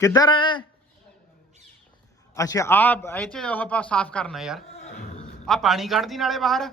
ਕਿੱਧਰ ਹੈ? ਅੱਛਾ ਆ ਇਹ ਚ ਉਹ ਆਪਾਂ ਸਾਫ਼ ਕਰਨਾ ਯਾਰ। ਆ ਪਾਣੀ ਕੱਢਦੀ ਨਾਲੇ ਬਾਹਰ।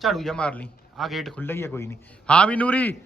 ਝਾੜੂ ਜਾ ਮਾਰ ਲਈ। ਆ ਗੇਟ ਖੁੱਲ੍ਹਾ ਹੀ ਆ, ਕੋਈ ਨਹੀਂ ਹਾਂ ਵੀ ਨੂਰੀ।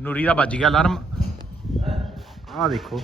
ਨੂਰੀ ਦਾ ਵੱਜ ਗਿਆ ਅਲਾਰਮ ਆ ਦੇਖੋ।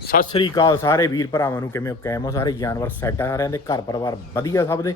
ਸਤਿ ਸ੍ਰੀ ਅਕਾਲ ਸਾਰੇ ਵੀਰ ਭਰਾਵਾਂ ਨੂੰ, ਕਿਵੇਂ ਹੋ? ਕੈਮ ਹੋ? ਸਾਰੇ ਜਾਨਵਰ ਸੈੱਟ ਆ ਸਾਰਿਆਂ ਦੇ, ਘਰ ਪਰਿਵਾਰ ਵਧੀਆ ਸਭ ਦੇ।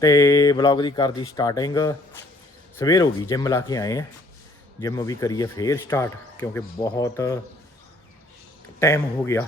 ਤੇ ਵਲੌਗ ਦੀ ਕਰਦੀ ਸਟਾਰਟਿੰਗ ਸਵੇਰ ਹੋ ਗਈ ਜਿਮ ਲਾ ਕੇ ਆਏ ਆ। ਜਿਮ ਵੀ ਕਰੀਏ ਫੇਰ ਸਟਾਰਟ ਕਿਉਂਕਿ ਬਹੁਤ ਟਾਈਮ ਹੋ ਗਿਆ।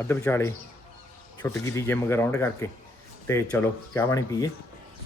ਅੱਧ ਵਿਚਾਲੇ ਛੁੱਟ ਗਈ ਦੀ ਜਿਮ ਗਰਾਊਂਡ ਕਰਕੇ। ਤੇ ਚਲੋ ਚਾਹ ਪਾਣੀ ਪੀਏ।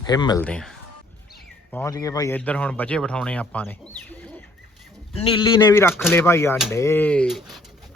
ਫਿਰ ਮਿਲਦੇ ਆ ਪਹੁੰਚ ਗਏ ਭਾਈ ਇੱਧਰ ਹੁਣ ਬਚੇ ਬਿਠਾਉਣੇ ਆਪਾਂ ਨੇ। ਨੀਲੀ ਨੇ ਵੀ ਰੱਖ ਲਏ ਭਾਈ ਆਂਡੇ।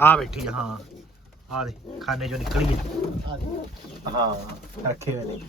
ਆ ਬੈਠੀ ਆ, ਹਾਂ। ਆ ਦੇ ਖਾਣੇ ਚੋਂ ਨਿਕਲੀ ਆ। ਹਾਂ ਰੱਖੇ ਹੋਏ ਨੇ।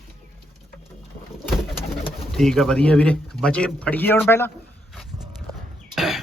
ਠੀਕ ਆ ਵਧੀਆ ਵੀਰੇ। ਬਚੇ ਫੜੀਏ ਹੁਣ ਪਹਿਲਾਂ।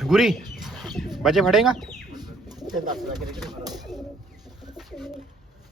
ਗੁਰੀ ਬਚੇ ਫੜੇਗਾ?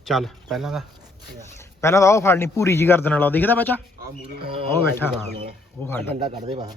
ਚੱਲ ਪਹਿਲਾਂ ਦਾ। ਪਹਿਲਾਂ ਤਾਂ ਉਹ ਫੜਨੀ ਪੂਰੀ ਜੀ ਗਰਦਨ ਵਾਲਾ ਉਹ ਦਿਖਦਾ ਬੱਚਾ? ਉਹ ਬੈਠਾ। ਹਾਂ ਉਹ ਫੜ। ਡੰਡਾ ਕੱਢ ਦੇ ਬਾਹਰ।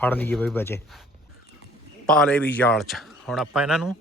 ਫੜ ਲਈਏ ਬਈ ਬਚੇ। ਪਾ ਵੀ ਜਾਲ ਚ। ਹੁਣ ਆਪਾਂ ਇਹਨਾਂ ਨੂੰ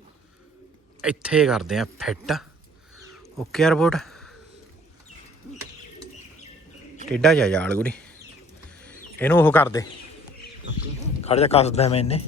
ਇੱਥੇ ਕਰਦੇ ਆ ਫਿੱਟ। ਓਕੇ 에어ਪੋਰਟ ਟੇਡਾ ਜਾ ਜਾਲ ਗੁਰੀ। ਇਹਨੂੰ ਉਹ ਕਰ ਦੇ। ਖੜ ਜਾ ਕੱਸਦਾ ਮੈਂ ਇਹਨੇ।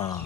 ਹਾਂ।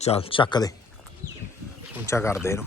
ਚੱਲ, ਚੱਕ ਦੇ। ਉੱਚਾ ਕਰ ਦੇ ਇਹਨੂੰ।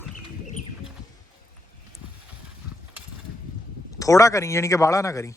ਥੋੜਾ ਕਰੀ, ਯਾਨੀ ਕਿ ਬਾਹਲਾ ਨਾ ਕਰੀ।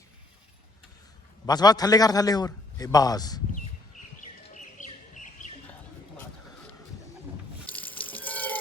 ਬਸ ਬਸ, ਥੱਲੇ ਕਰ, ਥੱਲੇ ਹੋਰ। ਇਹ ਬਸ।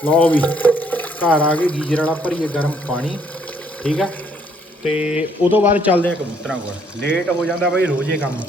ਲਓ ਵੀ, ਘਰ ਆ ਕੇ ਗੀਜ਼ਰ ਵਾਲਾ ਭਰੀਏ ਗਰਮ ਪਾਣੀ, ਠੀਕ ਹੈ ਤੇ ਉਦੋਂ ਬਾਅਦ ਚੱਲਦੇ ਆ ਕਬੂਤਰਾਂ ਕੋਲ। ਲੇਟ ਹੋ ਜਾਂਦਾ ਬਈ, ਰੋਜ਼ੇ ਕੰਮ,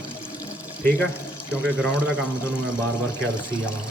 ਠੀਕ ਹੈ ਕਿਉਂਕਿ ਗਰਾਊਂਡ ਦਾ ਕੰਮ ਤੁਹਾਨੂੰ ਮੈਂ ਬਾਰ-ਬਾਰ ਕਿਹਾ ਦੱਸੀ ਜਾਵਾਂ।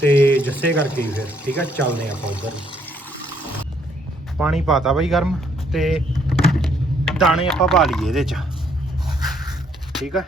ਤੇ ਜੱਸੇ ਕਰਕੇ ਫਿਰ, ਠੀਕ ਹੈ ਚੱਲਦੇ ਆਪਾਂ ਉਧਰ। ਪਾਣੀ ਪਾਤਾ ਬਈ ਗਰਮ ਤੇ ਦਾਣੇ ਆਪਾਂ ਪਾ ਲਈਏ ਇਹਦੇ ਚ। ਠੀਕ ਹੈ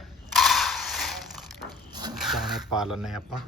ਦਾਣੇ ਪਾ ਲੈਣੇ ਆਪਾਂ।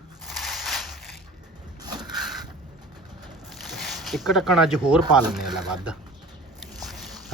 ਇੱਕ ਢੱਕਣ ਅੱਜ ਹੋਰ ਪਾ ਲੈਣੇ ਆ ਵੱਧ।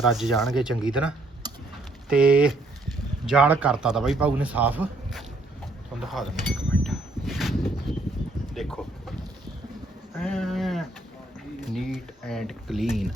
ਰੱਜ ਜਾਣਗੇ ਚੰਗੀ ਤਰ੍ਹਾਂ। ਤੇ ਜਾਲ ਕਰਤਾ ਤਾਂ ਬਾਈ ਭਾਊ ਨੇ ਸਾਫ਼। ਤੁਹਾਨੂੰ ਦਿਖਾ ਦਿੰਦਾ ਇੱਕ ਮਿੰਟ। ਦੇਖੋ। ਨੀਟ ਐਂਡ ਕਲੀਨ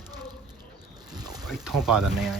ਇੱਥੋਂ ਪਾ ਦਿੰਨੇ ਆ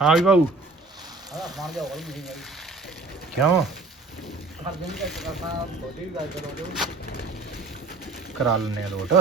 ਹਾਂ ਵੀ ਨਹੀਂ ਕਿਉਂ? ਕਰੋ। ਆ ਲੋਟ।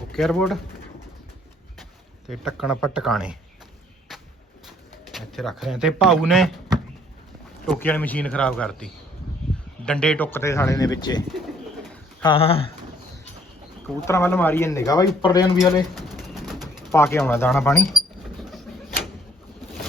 ਓਕੇ ਰਿਪੋਰਟ ਤੇ ਟੱਕਣ ਆਪਾਂ ਟਿਕਾਣੇ। ਇੱਥੇ ਰੱਖ ਰਹੇ ਆ ਤੇ ਭਾਊ ਨੇ ਟੋਕੀ ਵਾਲੀ ਮਸ਼ੀਨ ਖਰਾਬ ਕਰਤੀ। ਡੰਡੇ ਟੁੱਕਤੇ ਸਾਲੇ ਨੇ ਵਿੱਚੇ। ਹਾਂ ਹਾਂ। ਕਬੂਤਰਾਂ ਵੱਲ ਮਾਰੀ ਨਿਗਾ ਬਾਈ ਉੱਪਰ ਦੇ ਨੂੰ ਵੀ ਹਲੇ। ਪਾ ਕੇ ਆਉਣਾ ਦਾਣਾ ਪਾਣੀ।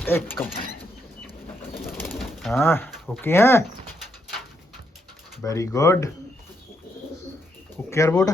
ਇੱਕ। ਹਾਂ, ਓਕੇ ਹੈ। ਵੈਰੀ ਗੁੱਡ ਓਕੇ ਰਿਪੋਰਟ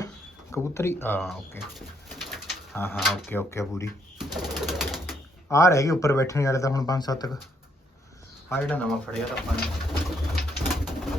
ਕਬੂਤਰੀ, ਹਾਂ, ਓਕੇ। ਹਾਂ ਹਾਂ, ਓਕੇ ਓਕੇ, ਪੂਰੀ। ਆ ਰਹਿ ਗਏ ਉੱਪਰ ਬੈਠਣ ਵਾਲੇ ਤਾਂ ਹੁਣ ਪੰਜ ਸੱਤ ਕੁ। ਆ ਜਿਹੜਾ ਨਵਾਂ ਫੜਿਆ ਤਾਂ ਆਪਾਂ ਨੇ।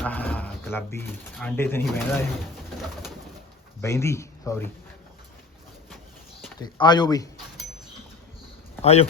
ਆਹ ਗੁਲਾਬੀ ਆਂਡੇ ਤੇ ਨਹੀਂ ਬਹਿੰਦਾ ਇਹ। ਬਹਿੰਦੀ ਸੌਰੀ ਤੇ ਆ ਜਾਓ ਬਈ। ਆ ਜਾਓ।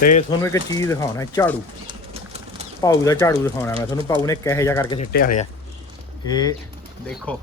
ਤੇ ਤੁਹਾਨੂੰ ਇੱਕ ਚੀਜ਼ ਦਿਖਾਉਣਾ ਹੈ, ਝਾੜੂ। ਪਾਉ ਦਾ ਝਾੜੂ ਦਿਖਾਉਣਾ ਮੈਂ। ਤੁਹਾਨੂੰ ਪਾਉ ਨੇ ਕਿਹੋ ਜਿਹਾ ਕਰਕੇ ਸਿੱਟਿਆ ਹੋਇਆ। ਇਹ ਦੇਖੋ।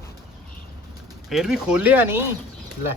ਫੇਰ ਵੀ ਖੋਲਿਆ ਨਹੀਂ ਲੈ।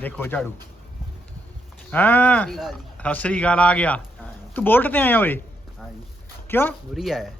ਦੇਖੋ ਝਾੜੂ। ਹਾਂ। ਸਤਿ ਸ੍ਰੀ ਅਕਾਲ ਆ ਗਿਆ। ਤੂੰ ਬੋਲਟ ਤੇ ਆਇਆ ਓਏ? ਹਾਂ ਜੀ। ਕਿਉਂ? ਬੁਰੀ ਆਇਆ।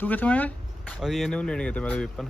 ਤੂੰ ਕਿੱਥੋਂ ਆਇਆ? ਅਸੀਂ ਇਹਨੇ ਲੈਣੇ ਗਏ ਤੇ ਮੇਰੇ ਵੇਪਨ।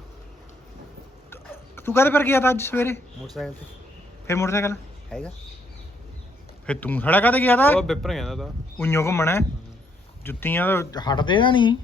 ਤੂੰ ਕਾਹਦੇ ਪਰ ਗਿਆ ਤਾਂ ਅੱਜ ਸਵੇਰੇ? ਮੋਟਰਸਾਈਕਲ ਤੇ। ਫੇਰ ਮੋਟਰਸਾਈਕਲ? ਹੈਗਾ। ਫੇਰ ਤੂੰ ਖੜਾ ਕਾਹਦੇ ਗਿਆ ਤਾਂ? ਉਹ ਵੇਪਨ ਕਹਿੰਦਾ ਤਾਂ। ਉਈਓ ਘੁੰਮਣਾ। ਜੁੱਤੀਆਂ ਤਾਂ ਹਟਦੇ ਨਾ ਨਹੀਂ।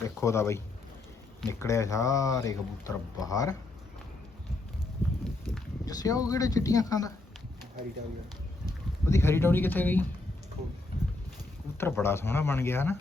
ਦੇਖੋ ਦਾ ਬਈ। ਨਿਕਲਿਆ ਸਾਰੇ ਕਬੂਤਰ ਬਾਹਰ। ਜੱਸਿਆ ਉਹ ਕਿਹੜੇ ਚਿੱਟੀਆਂ ਖਾਂਦਾ ਹਰੀ ਟਾਉਰੀ ਉਹਦੀ ਹਰੀ ਟੌਰੀ ਕਿੱਥੇ ਗਈ? ਕਬੂਤਰ ਬੜਾ ਸੋਹਣਾ ਬਣ ਗਿਆ ਨਾ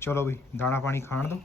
ਚਲੋ ਵੀ ਦਾਣਾ ਪਾਣੀ ਖਾਣ ਦੋ।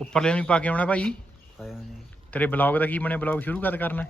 ਉੱਪਰਲੇ ਨੂੰ ਵੀ ਪਾ ਕੇ ਆਉਣਾ ਭਾਈ। ਨਹੀਂ। ਤੇਰੇ ਬਲੌਗ ਦਾ ਕੀ ਬਣੇ ਬਲੌਗ ਸ਼ੁਰੂ ਕਦ ਕਰਨਾ?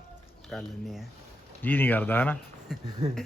ਕਰ ਲੈਨੇ ਆ। ਜੀ ਨਹੀਂ ਕਰਦਾ ਹਨਾ।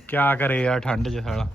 ਕਿਆ ਕਰੇ ਯਾਰ ਠੰਡ 'ਚ ਸਾਲਾ।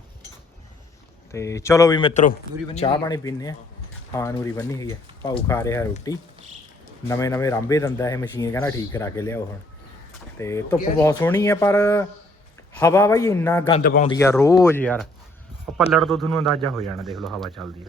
ਤੇ ਚਲੋ ਵੀ ਮਿੱਤਰੋ ਚਾਹ ਪਾਣੀ ਪੀਨੇ ਆ। ਹਾਂ ਨੂਰੀ ਬੰਨੀ ਹੋਈ ਹੈ। ਭਾਊ ਖਾ ਰਿਹਾ ਰੋਟੀ। ਨਵੇਂ ਨਵੇਂ ਰਾਂਬੇ ਦਿੰਦਾ ਇਹ ਮਸ਼ੀਨ, ਕਹਿੰਦਾ ਠੀਕ ਕਰਾ ਕੇ ਲਿਆਓ ਹੁਣ। ਤੇ ਧੁੱਪ ਬਹੁਤ ਸੋਹਣੀ ਹੈ, ਪਰ ਹਵਾ ਬਾਈ ਇੰਨਾ ਗੰਦ ਪਾਉਂਦੀ ਆ ਰੋਜ਼ ਯਾਰ। ਉਹ ਪੱਲੜ ਤੋਂ ਤੁਹਾਨੂੰ ਅੰਦਾਜ਼ਾ ਹੋ ਜਾਣਾ, ਦੇਖ ਲਓ ਹਵਾ ਚੱਲਦੀ ਆ।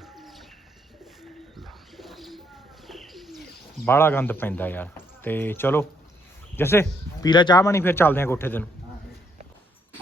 ਬਾਹਲਾ ਗੰਦ ਪੈਂਦਾ ਯਾਰ। ਤੇ ਚਲੋ, ਜਸੇ ਪੀਲਾ ਚਾਹ ਪਾਣੀ, ਫਿਰ ਚੱਲਦੇ ਆ ਕੋਠੇ ਤੇ ਨੂੰ।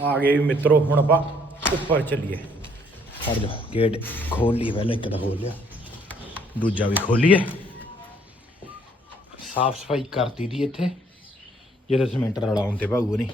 ਆ ਗਏ ਵੀ ਮਿੱਤਰੋ, ਹੁਣ ਆਪਾਂ ਉੱਪਰ ਚੱਲੀਏ। ਫੜ ਜਾ ਗੇਟ ਖੋਲ ਲਈ ਪਹਿਲਾਂ ਇੱਕ ਤਾਂ ਖੋਲ ਲਿਆ। ਦੂਜਾ ਵੀ ਖੋਲੀਏ। ਸਾਫ਼ ਸਫ਼ਾਈ ਕਰਤੀ ਦੀ ਇੱਥੇ, ਜਿਹਦੇ ਸਿਮੈਂਟ ਰਲਾਉਣ ਤੇ ਭਾਊ ਨਹੀਂ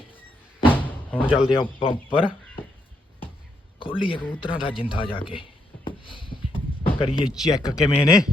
ਹੁਣ ਚੱਲਦੇ ਆ ਪੰਪਰ ਉੱਪਰ। ਖੋਲੀਏ ਕਬੂਤਰਾਂ ਦਾ ਜਿੰਦਾ ਜਾ ਕੇ। ਕਰੀਏ ਚੈੱਕ ਕਿਵੇਂ ਨੇ।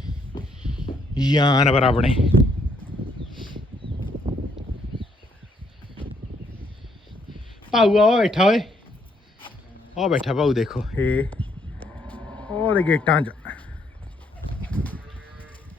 ਜਾਨਵਰ ਆਪਣੇ। ਭਾਊ ਆ ਬੈਠਾ ਓਏ। ਆ ਬੈਠਾ ਭਾਊ, ਦੇਖੋ, ਇਹ ਉਹਦੇ ਗੇਟਾਂ 'ਚ।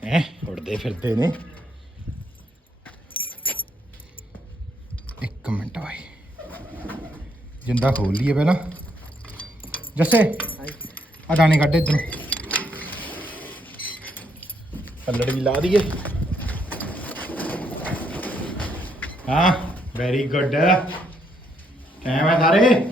ਹੈ ਉੜਦੇ ਫਿਰਦੇ ਨੇ। ਇੱਕ ਮਿੰਟ ਬਾਈ। ਜਿੰਦਾ ਖੋਲ ਲਈਏ ਪਹਿਲਾਂ। ਜੱਸੇ ਆ ਦਾਣੇ ਕੱਢ ਇੱਧਰੋਂ। ਪੱਲੜ ਵੀ ਲਾ ਦਈਏ। ਹਾਂ ਵੈਰੀ ਗੁੱਡ ਕਿਵੇਂ ਹੈ ਸਾਰੇ।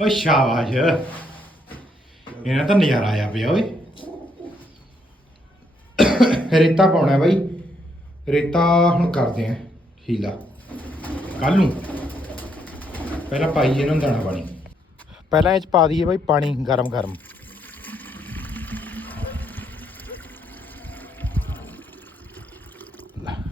ਓ ਸ਼ਾਬਾਸ਼। ਇਹਨਾਂ ਤਾਂ ਨਜ਼ਾਰਾ ਆਇਆ ਪਿਆ ਓਏ। ਰੇਤਾ ਪਾਉਣਾ ਬਾਈ। ਰੇਤਾ ਹੁਣ ਕਰਦੇ ਆ ਹੀਲਾ। ਕੱਲ ਨੂੰ। ਪਹਿਲਾਂ ਪਾਈਏ ਇਹਨਾਂ ਨੂੰ ਦਾਣਾ ਪਾਣੀ। ਪਹਿਲਾਂ ਇਹ ਚ ਪਾ ਦਈਏ ਬਾਈ ਪਾਣੀ ਗਰਮ ਗਰਮ।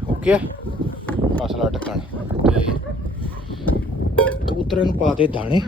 ਓਕੇ ਆ। ਫਸਲਾ ਟੱਕਣ। ਤੇ ਕਬੂਤਰਾਂ ਨੂੰ ਪਾ ਦੇ ਦਾਣੇ।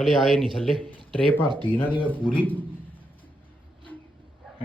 ਹਲੇ ਆਏ ਨਹੀਂ ਥੱਲੇ। ਟਰੇ ਭਰਤੀ ਇਹਨਾਂ ਦੀ ਮੈਂ ਪੂਰੀ।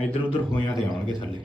ਇੱਧਰ ਉੱਧਰ ਹੋਇਆਂ ਤੇ ਆਉਣਗੇ ਥੱਲੇ।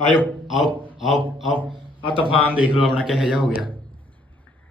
ਆਇਓ, ਆਓ ਆਓ ਆਓ। ਆ ਤੂਫਾਨ ਦੇਖ ਲਓ, ਆਪਣਾ ਕਿਹੋ ਜਿਹਾ ਹੋ ਗਿਆ।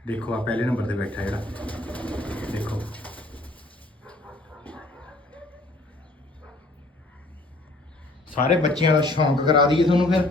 ਦੇਖੋ ਆ ਪਹਿਲੇ ਨੰਬਰ ਤੇ ਬੈਠਾ ਜਿਹੜਾ। ਦੇਖੋ। ਸਾਰੇ ਬੱਚਿਆਂ ਦਾ ਸ਼ੌਂਕ ਕਰਾ ਦਈਏ ਤੁਹਾਨੂੰ ਫਿਰ।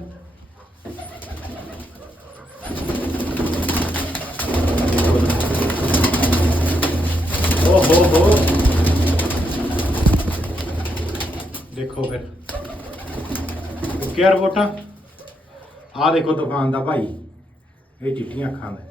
ਓ ਹੋ ਹੋ। ਦੇਖੋ ਫਿਰ। ਓਕੇ ਆ ਰਿਪੋਰਟਾਂ? ਆ ਦੇਖੋ ਤੂਫਾਨ ਦਾ ਭਾਈ, ਇਹ ਚਿੱਟੀਆਂ ਅੱਖਾਂ ਦਾ।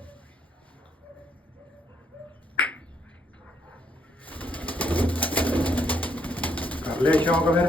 ਕਰ ਲਿਆ ਸ਼ੌਕ ਫਿਰ।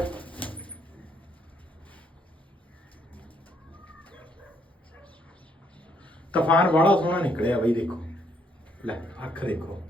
ਤੂਫਾਨ ਬੜਾ ਸੋਹਣਾ ਨਿਕਲਿਆ ਬਈ, ਦੇਖੋ। ਲੈ, ਅੱਖ ਦੇਖੋ।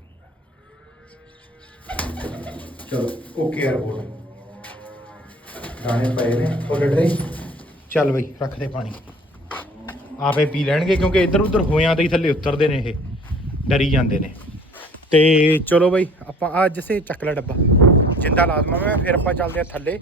ਚਲੋ ਓਕੇ ਰਿਪੋਰਟ। ਦਾਣੇ ਪਏ ਨੇ ਫੁੱਲ ਟਰੇ ਚੱਲ ਬਈ, ਰੱਖ ਦੇ ਪਾਣੀ। ਆਪੇ ਪੀ ਲੈਣਗੇ, ਕਿਉਂਕਿ ਇੱਧਰ ਉੱਧਰ ਹੋਇਆਂ ਤੇ ਹੀ ਥੱਲੇ ਉਤਰਦੇ ਨੇ ਇਹ, ਡਰੀ ਜਾਂਦੇ ਨੇ। ਤੇ ਚਲੋ ਬਈ, ਆਪਾਂ ਅੱਜ ਸੇ ਚੱਕ ਲੈ ਡੱਬਾ। ਜਿੰਦਾ ਲਾ ਦਵਾਂ ਮੈਂ, ਫਿਰ ਆਪਾਂ ਚੱਲਦੇ ਆ ਥੱਲੇ।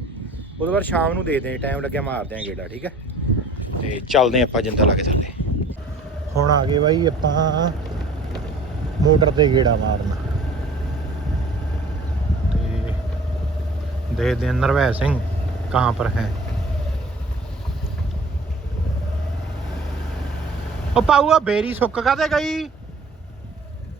ਉਹਦੇ ਬਾਅਦ ਸ਼ਾਮ ਨੂੰ ਦੇ ਦੇ ਟਾਈਮ ਲੱਗਿਆ ਮਾਰਦੇ ਆ ਗੇੜਾ, ਠੀਕ ਹੈ? ਤੇ ਚੱਲਦੇ ਆਪਾਂ ਜਿੰਦਾ ਲਾ ਕੇ ਥੱਲੇ। ਹੁਣ ਆ ਗਏ ਬਾਈ ਆਪਾਂ ਮੋਟਰ ਤੇ ਗੇੜਾ ਮਾਰਨਾ। ਤੇ ਦੇਖਦੇ ਹਾਂ ਨਰਵੈ ਸਿੰਘ। ਕਹਾਂ ਪਰ ਹੈ ਉਹ ਪਾਊ ਆ ਬੇਰੀ ਸੁੱਕ ਕਾਤੇ ਗਈ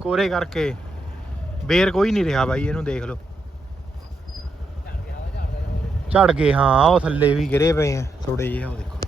ਕੋਰੇ ਕਰਕੇ ਬੇਰ ਕੋਈ ਨਹੀਂ ਰਿਹਾ ਬਾਈ ਇਹਨੂੰ ਦੇਖ ਲਓ ਝੜ ਗਏ ਹਾਂ ਉਹ ਥੱਲੇ ਵੀ ਗਿਰੇ ਪਏ ਆ ਥੋੜੇ ਜਿਹੇ ਉਹ ਦੇਖੋ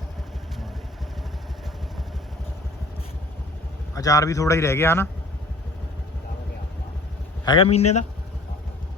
ਅਚਾਰ ਵੀ ਥੋੜਾ ਹੀ ਰਹਿ ਗਿਆ ਨਾ ਹੈਗਾ ਮਹੀਨੇ ਦਾ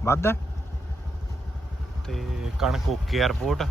ਵੱਧ ਹੈ ਤੇ ਕਣਕ ਓਕੇ 에어ਪੋਰਟ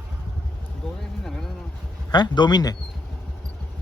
ਦੋ ਦਿਨ ਨਹੀਂ ਲੰਘਣਾ ਹੈ? 2 ਮਹੀਨੇ?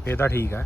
ਇਹ ਤਾਂ ਠੀਕ ਹੈ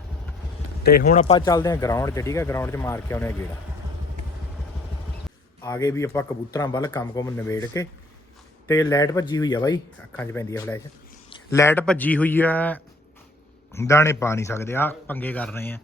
ਤੇ ਹੁਣ ਆਪਾਂ ਚੱਲਦੇ ਹਾਂ ਗਰਾਊਂਡ 'ਚ ਠੀਕ ਹੈ ਗਰਾਊਂਡ 'ਚ ਮਾਰ ਕੇ ਆਉਣੇ ਆ ਗੇੜਾ। ਆ ਗਏ ਵੀ ਆਪਾਂ ਕਬੂਤਰਾਂ ਵੱਲ ਕੰਮ ਕੰਮ ਨਿਬੇੜ ਕੇ ਤੇ ਲਾਈਟ ਭੱਜੀ ਹੋਈ ਆ ਬਾਈ ਅੱਖਾਂ 'ਚ ਪੈਂਦੀ ਆ ਫਲੈਸ਼ ਲਾਈਟ ਭੱਜੀ ਹੋਈ ਆ ਦਾਣੇ ਪਾ ਨਹੀਂ ਸਕਦੇ ਆ ਪੰਗੇ ਕਰ ਰਹੇ ਆ।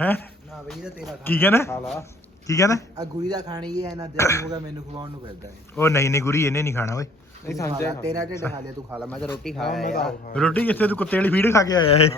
ਹੈ? ਨਾ ਬਈ ਦਾ ਤੇਰਾ ਕੀ ਕਹਿੰਦਾ? ਕੀ ਕਹਿੰਦਾ? ਆ ਗੁਰੀ ਦਾ ਖਾਣੀ ਹੈ ਨਾ ਦਿਨ ਹੋ ਗਿਆ ਮੈਨੂੰ ਖਵਾਉਣ ਨੂੰ ਫਿਰਦਾ ਹੈ। ਉਹ ਨਹੀਂ ਨਹੀਂ ਗੁਰੀ ਇਹਨੇ ਨਹੀਂ ਖਾਣਾ ਓਏ। ਨਹੀਂ ਸਮਝਿਆ ਤੇਰਾ ਢਿੱਡ ਖਾ ਲਿਆ ਤੂੰ ਖਾ ਲੈ। ਮੈਂ ਤਾਂ ਰੋਟੀ ਖਾ ਰੋਟੀ ਕਿੱਥੇ ਤੂੰ ਕੁੱਤੇ ਵਾਲੀ ਫੀਡ ਖਾ ਕੇ ਆਇਆ ਇਹ।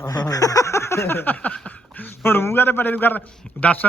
ਹੁਣ ਮੂੰਹਾਂ ਤੇ ਪਰੇ ਨੂੰ ਕਰ। ਦੱਸ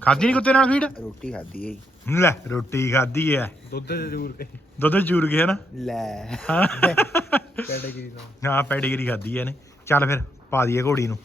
ਖਾਦੀ ਨਹੀਂ ਕੁੱਤੇ ਨਾਲ ਫੀਡ ਰੋਟੀ ਖਾਦੀ ਏ ਲੈ ਰੋਟੀ ਖਾਦੀ ਐ ਦੁੱਧ ਜ਼ਰੂਰ ਕੇ ਦੁੱਧ ਚੂਰ ਗਿਆ ਨਾ ਲੈ। ਹਾਂ। ਕੈਟੇਗਰੀ ਦਾ ਹਾਂ ਪੈਡੀਗਰੀ ਖਾਦੀ ਐ ਨੇ ਚੱਲ ਫਿਰ ਪਾ ਦਈਏ ਘੋੜੀ ਨੂੰ।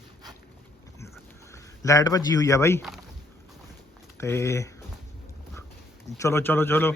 ਲਾਈਟ ਭੱਜੀ ਹੋਈ ਆ ਬਾਈ। ਤੇ ਚਲੋ ਚਲੋ ਚਲੋ।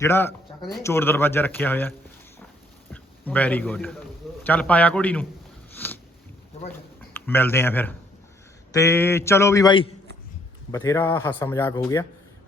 ਜਿਹੜਾ ਚੋਰ ਦਰਵਾਜ਼ਾ ਰੱਖਿਆ ਹੋਇਆ ਵੈਰੀ ਗੁੱਡ ਚੱਲ ਪਾਇਆ ਘੋੜੀ ਨੂੰ। ਮਿਲਦੇ ਆ ਫਿਰ। ਤੇ ਚਲੋ ਵੀ ਬਾਈ, ਬਥੇਰਾ ਹਾਸਾ ਮਜ਼ਾਕ ਹੋ ਗਿਆ।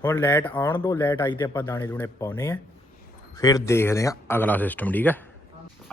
ਹੁਣ ਲਾਈਟ ਆਉਣ ਦੋ ਲਾਈਟ ਆਈ ਤੇ ਆਪਾਂ ਦਾਣੇ ਦੂਣੇ ਪਾਉਨੇ ਆ। ਫਿਰ ਦੇਖਦੇ ਆ ਅਗਲਾ ਸਿਸਟਮ ਠੀਕ ਹੈ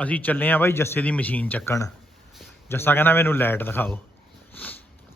ਅਸੀਂ ਚੱਲੇ ਆ ਬਾਈ ਜੱਸੇ ਦੀ ਮਸ਼ੀਨ ਚੱਕਣ। ਜੱਸਾ ਕਹਿੰਦਾ ਮੈਨੂੰ ਲਾਈਟ ਦਿਖਾਓ।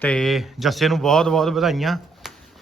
ਤੇ ਜੱਸੇ ਨੂੰ ਬਹੁਤ ਬਹੁਤ ਵਧਾਈਆਂ।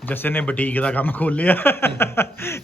ਜੱਸੇ ਨੇ ਬੁਟੀਕ ਦਾ ਕੰਮ ਖੋਲਿਆ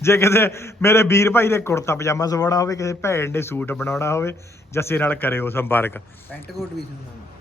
ਜੇ ਕਿਤੇ ਮੇਰੇ ਵੀਰ ਭਾਈ ਦੇ ਕੁੜਤਾ ਪਜਾਮਾ ਸਵਾਉਣਾ ਹੋਵੇ ਕਿਸੇ ਭੈਣ ਦੇ ਸੂਟ ਬਣਾਉਣਾ ਹੋਵੇ ਜੱਸੇ ਨਾਲ ਕਰਿਓ ਸੰਪਰਕ। ਪੈਂਟ ਕੋਟ ਵੀ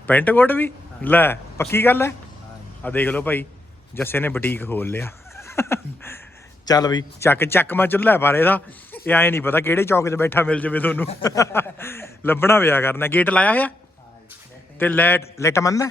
ਪੈਂਟ ਕੋਟ ਵੀ? ਲੈ ਪੱਕੀ ਗੱਲ ਹੈ? ਆ ਦੇਖ ਲਓ ਭਾਈ ਜੱਸੇ ਨੇ ਬੁਟੀਕ ਖੋਲ ਲਿਆ। ਚੱਲ ਬਈ ਚੱਕ ਚੱਕ ਮਾ ਚੁੱਲ੍ਹਾ ਬਾਰੇ ਦਾ ਇਹ ਐ ਨਹੀਂ ਪਤਾ ਕਿਹੜੇ ਚੌਕ 'ਚ ਬੈਠਾ ਮਿਲ ਜਾਵੇ ਤੁਹਾਨੂੰ। ਲੱਭਣਾ ਪਿਆ ਕਰਨਾ। ਗੇਟ ਲਾਇਆ ਹੋਇਆ? ਤੇ ਲਾਈਟ ਲਾਈਟ ਮੰਨ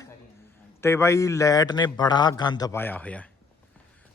ਤੇ ਬਾਈ ਲਾਈਟ ਨੇ ਬੜਾ ਗੰਦ ਪਾਇਆ ਹੋਇਆ।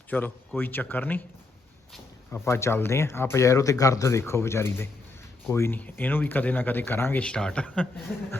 ਚਲੋ ਕੋਈ ਚੱਕਰ ਨਹੀਂ। ਆਪਾਂ ਚੱਲਦੇ ਆਂ ਆ ਪਜੈਰੋ ਤੇ ਗਰਦ ਦੇਖੋ ਵਿਚਾਰੀ ਦੇ। ਕੋਈ ਨਹੀਂ ਇਹਨੂੰ ਵੀ ਕਦੇ ਨਾ ਕਦੇ ਕਰਾਂਗੇ ਸਟਾਰਟ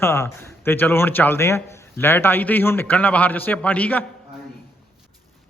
ਹਾਂ ਤੇ ਚਲੋ ਹੁਣ ਚੱਲਦੇ ਆਂ ਲਾਈਟ ਆਈ ਤੇ ਹੀ ਹੁਣ ਨਿਕਲਣਾ ਬਾਹਰ ਜੱਸੇ ਆਪਾਂ ਠੀਕ ਆ? ਹਾਂਜੀ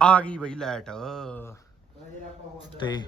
ਆ ਗਈ ਬਈ ਲਾਈਟ ਤੇ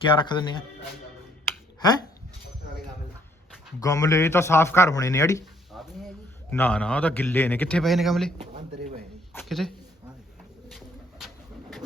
ਕਿਆ ਰੱਖ ਦਿੰਨੇ ਆ? ਹੈ? ਗਮਲੇ ਤਾਂ ਸਾਫ਼ ਕਰ ਹੋਣੇ ਨੇ ਅੜੀ। ਨਾ ਨਾ ਉਹ ਤਾਂ ਗਿੱਲੇ ਨੇ। ਕਿੱਥੇ ਪਏ ਨੇ ਗਮਲੇ? ਅੰਦਰੇ ਪਏ ਨੇ। ਕਿੱਥੇ?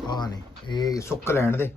ਹਾਂ ਆ ਨੇ। ਇਹ ਸੁੱਕ ਲੈਣ ਦੇ।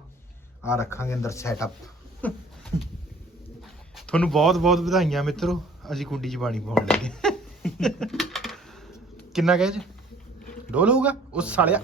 ਆ ਰੱਖਾਂਗੇ ਅੰਦਰ ਸੈਟਅਪ ਤੁਹਾਨੂੰ ਬਹੁਤ ਬਹੁਤ ਵਧਾਈਆਂ ਮਿੱਤਰੋ। ਅਸੀਂ ਕੁੰਡੀ 'ਚ ਪਾਣੀ ਪਾਉਣ ਲੱਗੇ। ਕਿੰਨਾ ਕਹੇ ਜੀ? ਡੋਲ ਹੋਊਗਾ? ਉਸ ਸਾਲਿਆ।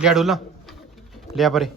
ਲਿਆ ਡੋਲਾ। ਲਿਆ ਪਰੇ।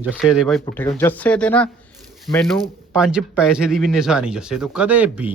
ਜੱਸੇ ਦੇ ਬਾਈ ਪੁੱਠੇ ਕੰਮ। ਜੱਸੇ ਤੇ ਨਾ ਮੈਨੂੰ 5 ਪੈਸੇ ਦੀ ਵੀ ਨਿਸ਼ਾ ਨਹੀਂ ਜੱਸੇ ਤੋਂ ਕਦੇ ਵੀ।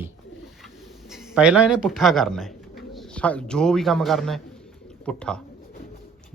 ਪਹਿਲਾਂ ਇਹਨੇ ਪੁੱਠਾ ਕਰਨਾ ਜੋ ਵੀ ਕੰਮ ਕਰਨਾ ਪੁੱਠਾ।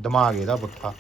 ਦਿਮਾਗ ਇਹਦਾ ਪੁੱਠਾ।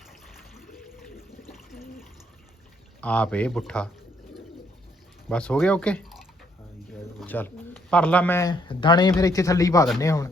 ਆਪ ਇਹ ਪੁੱਠਾ ਬਸ ਹੋ ਗਿਆ ਓਕੇ? ਚੱਲ ਭਰ ਲਾ ਮੈਂ। ਦਾਣੇ ਫਿਰ ਇੱਥੇ ਥੱਲੇ ਹੀ ਪਾ ਦਿੰਨੇ ਆ ਹੁਣ।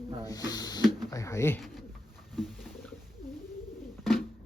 ਆਏ ਹਾਏ।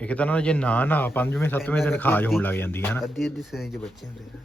ਇੱਕ ਤਾਂ ਨਾ ਜੇ ਨਾ ਨਾ ਪੰਜਵੇਂ ਸੱਤਵੇਂ ਦਿਨ ਖਾਜ ਹੋਣ ਲੱਗ ਜਾਂਦੀ ਹੈ ਨਾ। ਅੱਧੀ ਅੱਧੀ ਸਰਿੰਜ ਬੱਚੇ ਹੁੰਦੇ ਨੇ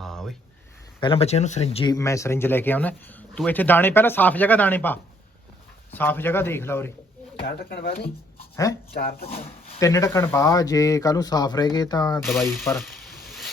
ਹਾਂ ਓਏ। ਪਹਿਲਾਂ ਬੱਚਿਆਂ ਨੂੰ ਸਰਿੰਜੀ ਮੈਂ ਸਰਿੰਜ ਲੈ ਕੇ ਆਉਣਾ। ਤੂੰ ਇੱਥੇ ਦਾਣੇ ਪਹਿਲਾਂ ਸਾਫ਼ ਜਗ੍ਹਾ ਦਾਣੇ ਪਾ। ਸਾਫ਼ ਜਗ੍ਹਾ ਦੇਖ ਲਾ ਉਰੇ। ਚਾਰ ਟੱਕਣ ਬਾਅਦ ਨਹੀਂ ਹੈ? ਚਾਰ ਟੱਕਣ ਤਿੰਨ ਢੱਕਣ ਪਾ ਜੇ ਕੱਲ ਨੂੰ ਸਾਫ਼ ਰਹਿ ਗਏ ਤਾਂ ਦਵਾਈ ਪਰ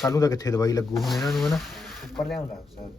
ਕੱਲ ਨੂੰ ਤਾਂ ਕਿੱਥੇ ਦਵਾਈ ਲੱਗੂ ਹੁਣ ਇਹਨਾਂ ਨੂੰ ਹਨਾ? ਉੱਪਰ ਲਿਆਉਂਦਾ ਸਰ।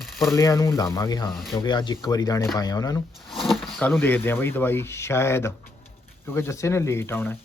ਉੱਪਰਲਿਆਂ ਨੂੰ ਲਾਵਾਂਗੇ ਹਾਂ ਕਿਉਂਕਿ ਅੱਜ ਇੱਕ ਵਾਰੀ ਦਾਣੇ ਪਾਏ ਆ ਉਹਨਾਂ ਨੂੰ। ਕੱਲ ਨੂੰ ਦੇਖਦੇ ਆ ਬਈ ਦਵਾਈ ਸ਼ਾਇਦ ਕਿਉਂਕਿ ਜੱਸੇ ਨੇ ਲੇਟ ਆਉਣਾ ਹੈ।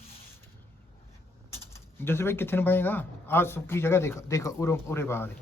ਜੱਸੇ ਬਈ ਕਿੱਥੇ ਨੂੰ ਪਾਏਗਾ? ਆ ਸੁੱਕੀ ਜਗ੍ਹਾ ਦੇਖ ਦੇਖ ਉਰੋਂ ਉਰੇ ਪਾ ਦੇ।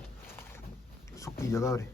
ਸੁੱਕੀ ਜਗ੍ਹਾ ਉਰੇ।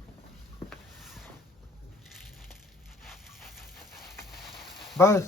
ਬਸ।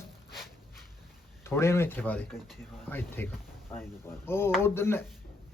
ਥੋੜੇ ਨੂੰ ਇੱਥੇ ਪਾ ਦੇ। ਕਿੱਥੇ ਆ ਇੱਥੇ ਆਈ ਨੂੰ ਪਾ ਉਹ ਉਧਰ ਨੇ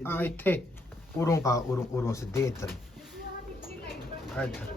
ਆ ਇੱਥੇ ਉਰੋਂ ਪਾ ਉਰੋਂ ਉਰੋਂ ਸਿੱਧੇ ਇੱਧਰ। ਆ ਇੱਧਰ।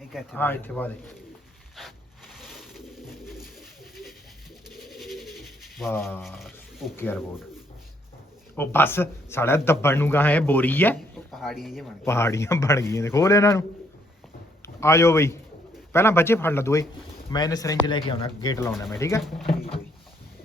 ਇੱਕ ਇੱਥੇ ਹਾਂ ਇੱਥੇ ਪਾ ਦੇ। ਓਕੇ ਰਿਪੋਰਟ ਉਹ ਬਸ ਸਾਡਾ ਦੱਬਣ ਨੂੰ ਗਾ ਹੈ ਬੋਰੀ ਹੈ ਉਹ ਪਹਾੜੀਆਂ ਜੇ ਬਣ ਗਈਆਂ। ਪਹਾੜੀਆਂ ਬਣ ਗਈਆਂ ਨੇ ਖੋਲ ਇਹਨਾਂ ਨੂੰ। ਆ ਜਾਓ ਬਈ। ਪਹਿਲਾਂ ਬੱਚੇ ਫੜ ਲਾ ਦੋਏ। ਮੈਂ ਇਹਨੇ ਸਰਿੰਜ ਲੈ ਕੇ ਆਉਣਾ ਗੇਟ ਲਾਉਣਾ ਮੈਂ ਠੀਕ ਹੈ ਠੀਕ ਹੋਈ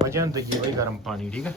ਬੱਚਿਆਂ ਨੂੰ ਦਈਏ ਬਈ ਗਰਮ ਪਾਣੀ ਠੀਕ ਹੈ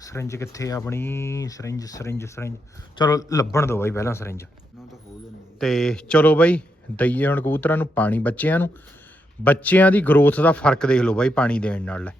ਸਰਿੰਜ ਕਿੱਥੇ ਆ ਆਪਣੀ? ਸਰਿੰਜ ਸਰਿੰਜ ਸਰਿੰਜ ਚਲੋ ਲੱਭਣ ਦਿਓ ਬਈ ਪਹਿਲਾਂ ਸਰਿੰਜ ਤੇ ਚਲੋ ਬਾਈ ਦਈਏ ਹੁਣ ਕਬੂਤਰਾਂ ਨੂੰ ਪਾਣੀ ਬੱਚਿਆਂ ਨੂੰ। ਬੱਚਿਆਂ ਦੀ ਗਰੋਥ ਦਾ ਫ਼ਰਕ ਦੇਖ ਲਓ ਬਾਈ ਪਾਣੀ ਦੇਣ ਨਾਲ। ਲੈ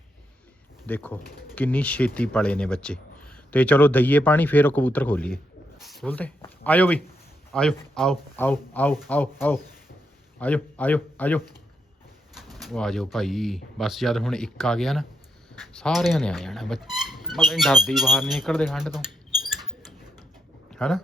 ਦੇਖੋ ਕਿੰਨੀ ਛੇਤੀ ਪਲੇ ਨੇ ਬੱਚੇ। ਤੇ ਚਲੋ ਦਈਏ ਪਾਣੀ ਫੇਰ ਉਹ ਕਬੂਤਰ ਖੋਲੀਏ। ਖੋਲਦੇ ਆਇਓ ਬਈ। ਆਇਓ ਆਓ ਆਓ ਆਓ ਆਓ ਆਓ। ਆਇਓ ਆਇਓ ਆਇਓ। ਉਹ ਆ ਜਾਓ ਭਾਈ। ਬਸ ਜਦ ਹੁਣ ਇੱਕ ਆ ਗਿਆ ਨਾ, ਸਾਰਿਆਂ ਨੇ ਆ ਜਾਣਾ। ਬੱਚ- ਡਰਦੇ ਬਾਹਰ ਨਹੀਂ ਨਿਕਲਦੇ ਠੰਡ ਤੋਂ। ਹੈਨਾ?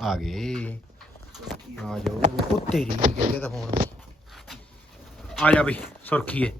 ਆ ਗਏ। ਆ ਜਾਓ। ਉਹ ਤੇਰੀ ਕਹਿੰਦੇ ਤਾਂ ਫੋਨ ਆ ਜਾ ਬਈ, ਸੁਰਖੀਏ।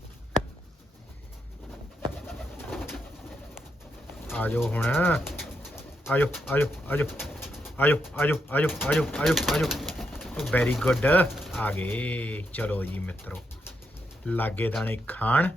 ਆ ਜਾਓ ਹੁਣ। ਆ ਜਾਓ ਆ ਜਾਓ ਆ ਜਾਓ। ਆ ਜਾਓ ਆ ਜਾਓ ਆ ਜਾਓ ਆ ਜਾਓ ਆ ਜਾਓ ਆ ਜਾਓ। ਵੈਰੀ ਗੁੱਡ ਆ ਗਏ। ਚਲੋ ਜੀ ਮਿੱਤਰੋ। ਲਾਗੇ ਦਾਣੇ ਖਾਣ।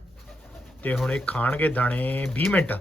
ਤੇ ਹੁਣ ਇਹ ਖਾਣਗੇ ਦਾਣੇ 20 ਮਿੰਟ।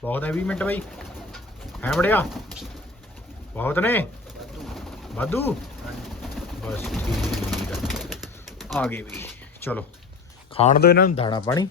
ਬਹੁਤ ਹੈ 20 ਮਿੰਟ ਬਈ। ਹੈ ਬੜਿਆ ਬਹੁਤ ਨੇ? ਵਾਧੂ? ਬਸ ਠੀਕ ਆ। ਆ ਗਏ ਵੀ। ਚਲੋ ਖਾਣ ਦੋ ਇਹਨਾਂ ਨੂੰ ਦਾਣਾ ਪਾਣੀ।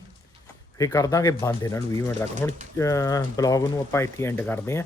ਫੇਰ ਕਰ ਦਾਂਗੇ ਬੰਦ ਇਹਨਾਂ ਨੂੰ 20 ਮਿੰਟ ਤੱਕ। ਹੁਣ ਬਲੌਗ ਨੂੰ ਆਪਾਂ ਇੱਥੇ ਐਂਡ ਕਰਦੇ ਆਂ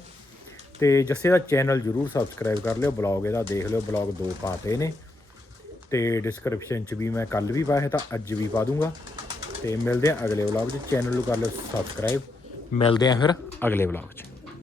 ਤੇ ਜੱਸੇ ਦਾ ਚੈਨਲ ਜਰੂਰ ਸਬਸਕ੍ਰਾਈਬ ਕਰ ਲਿਓ। ਬਲੌਗ ਇਹਦਾ ਦੇਖ ਲਿਓ। ਬਲੌਗ ਦੋ ਪਾਤੇ ਨੇ। ਤੇ ਡਿਸਕ੍ਰਿਪਸ਼ਨ 'ਚ ਵੀ ਮੈਂ ਕੱਲ ਵੀ ਪਾਇਆ ਤਾਂ ਅੱਜ ਵੀ ਪਾ ਦੂੰਗਾ। ਤੇ ਮਿਲਦੇ ਆ ਅਗਲੇ ਵਲੌਗ 'ਚ। ਚੈਨਲ ਨੂੰ ਕਰ ਲਓ ਸਬਸਕ੍ਰਾਈਬ ਮਿਲਦੇ ਆ ਫਿਰ ਅਗਲੇ ਵਲੌਗ 'ਚ।